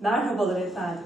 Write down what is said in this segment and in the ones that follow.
Merhabalar efendim.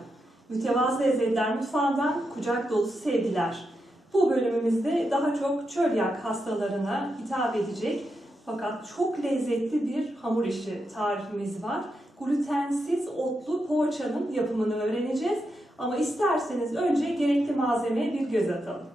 Mütevazı Lezzetler Mutfağı'ndan kucak dolusu sevgiler. Bu bölümümüzde daha çok çölyak hastalarına hitap edecek fakat çok lezzetli bir hamur işi tarifimiz var. Glutensiz otlu poğaçanın yapımını öğreneceğiz. Ama isterseniz önce gerekli malzemeye bir göz atalım.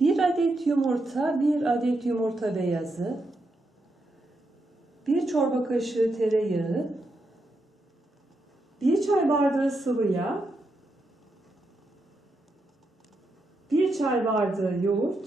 Bir adet yumurta, bir adet yumurta beyazı, bir çorba kaşığı tereyağı, çay bardağı sıvı yağ, bir çay bardağı yoğurt,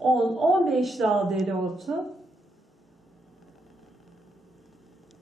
10-15 dal dereotu,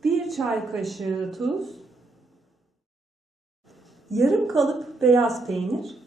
bir çay kaşığı tuz, yarım kalıp beyaz peynir,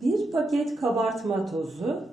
bir paket kabartma tozu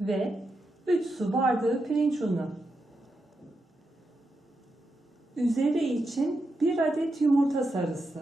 ve 3 su bardağı pirinç unu. Üzeri için 1 adet yumurta sarısı.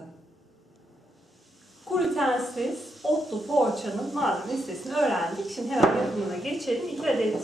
Glutensiz otlu poğaçanın malzeme listesini öğrendik. Şimdi hemen yapımına geçelim. 2 adet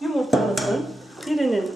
yumurtamızın birinin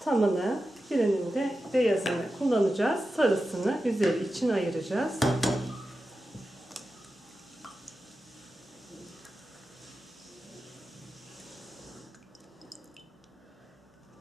tamını, birinin de beyazını kullanacağız. Sarısını üzeri için ayıracağız.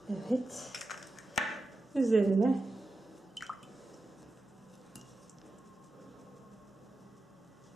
Evet. Üzerine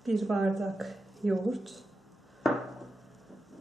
bir bardak yoğurt,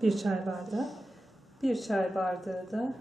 bir çay bardağı, bir çay bardağı da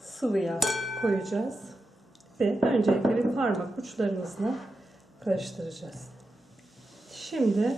sıvı yağ koyacağız ve öncelikle bir parmak uçlarımızla karıştıracağız. Şimdi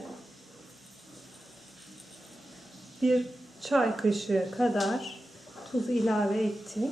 bir çay kaşığı kadar tuz ilave ettik.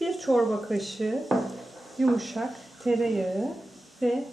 Bir çorba kaşığı yumuşak tereyağı ve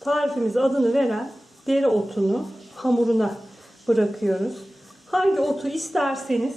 tarifimiz adını veren dereotunu hamuruna bırakıyoruz. Hangi otu isterseniz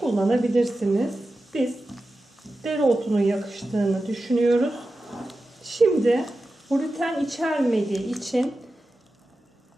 kullanabilirsiniz. Biz dereotunun yakıştığını düşünüyoruz. Şimdi gluten içermediği için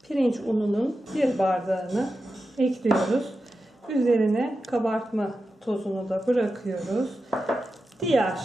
pirinç ununun bir bardağını ekliyoruz. Üzerine kabartma tozunu da bırakıyoruz. Diğer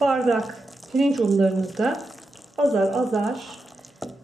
bardak pirinç unlarını da azar azar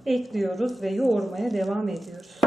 ekliyoruz ve yoğurmaya devam ediyoruz.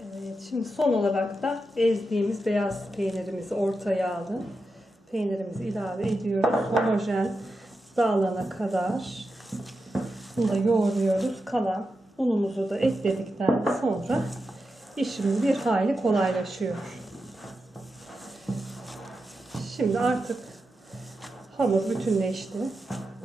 Evet, şimdi son olarak da ezdiğimiz beyaz peynirimizi orta yağlı peynirimizi ilave ediyoruz. Homojen dağılana kadar bunu da yoğuruyoruz. Kalan unumuzu da ekledikten sonra işimiz bir hayli kolaylaşıyor. Şimdi artık hamur bütünleşti.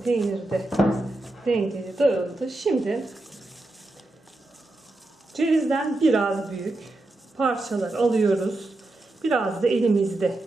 Peynir de dengeli dağıldı. Şimdi cevizden biraz büyük parçalar alıyoruz. Biraz da elimizde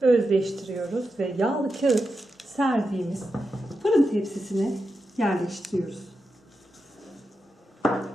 özleştiriyoruz ve yağlı kağıt serdiğimiz fırın tepsisine yerleştiriyoruz.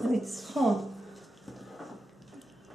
Evet son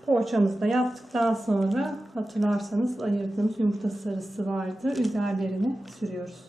Poğaçamızı da yaptıktan sonra hatırlarsanız ayırdığımız yumurta sarısı vardı. Üzerlerine sürüyoruz.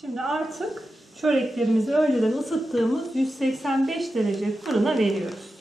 Şimdi artık çöreklerimizi önceden ısıttığımız 185 derece fırına veriyoruz.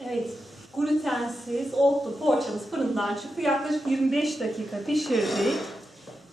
Evet, glutensiz otlu poğaçamız fırından çıktı. Yaklaşık 25 dakika pişirdik.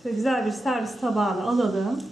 Şöyle güzel bir servis tabağına alalım.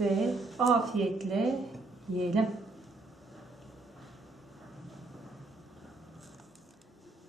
Ve afiyetle yiyelim.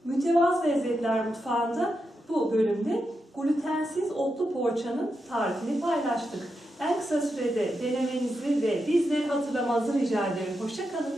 Mütevazı Lezzetler Mutfağı'nda bu bölümde glutensiz otlu poğaçanın tarifini paylaştık. En kısa sürede denemenizi ve bizleri hatırlamanızı rica ederim. Hoşçakalın.